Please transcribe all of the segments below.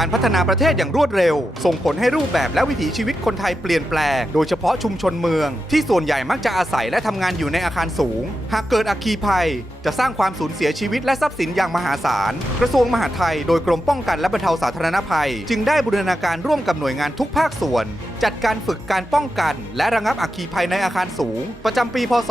การพัฒนาประเทศอย่างรวดเร็ว ส่งผลให้รูปแบบและวิถีชีวิตคนไทยเปลี่ยนแปลง โดยเฉพาะชุมชนเมือง ที่ส่วนใหญ่มักจะอาศัยและทำงานอยู่ในอาคารสูง หากเกิดอัคคีภัย จะสร้างความสูญเสียชีวิตและทรัพย์สินอย่างมหาศาล กระทรวงมหาดไทยโดยกรมป้องกันและบรรเทาสาธารณภัย จึงได้บูรณาการร่วมกับหน่วยงานทุกภาคส่วน จัดการฝึกการป้องกัน และระงับอัคคีภัยในอาคารสูง ประจำปี พศ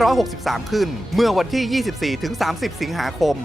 2563 ขึ้น เมื่อวันที่ 24-30 สิงหาคม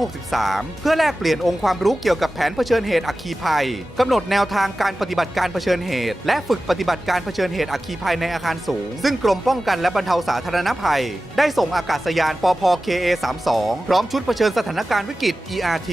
2563 เพื่อแลกเปลี่ยนองค์ความรู้เกี่ยวกับแผนเผชิญเหตุอัคคีภัยกำหนดแนวทางการปฏิบัติการเผชิญเหตุ และฝึกปฏิบัติการเผชิญเหตุอัคคีภัยในอาคารสูง ซึ่งกรมป้องกันและบรรเทาสาธารณภัย ได้ส่งอากาศยานปพ KA32 พร้อมชุดเผชิญสถานการณ์วิกฤต ERT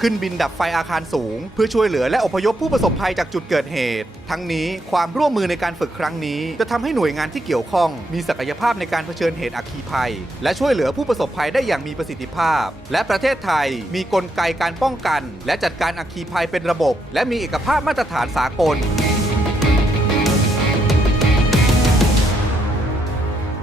ขึ้นบินดับไฟอาคารสูง เพื่อช่วยเหลือและอพยพผู้ประสบภัยจากจุดเกิดเหตุ ทั้งนี้ความร่วมมือในการฝึกครั้งนี้ จะทำให้หน่วยงานที่เกี่ยวข้อง มีศักยภาพในการเผชิญเหตุอัคคีภัย และช่วยเหลือผู้ประสบภัยได้อย่างมีประสิทธิภาพ และประเทศไทย มีกลไกการป้องกัน และจัดการอัคคีภัยเป็นระบบ และมีเอกภาพมาตรฐานสากล